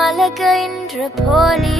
மலகின்ற போலி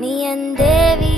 நீ என் தேவி.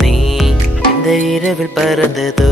நீ இந்த இரவில் பறந்ததோ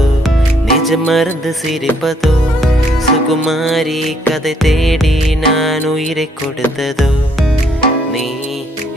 நிஜ மறந்து சிரிப்பதோ சுகுமாரி கதை தேடி நான் உயிரை கொடுத்ததோ நீ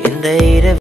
இந்த இரவு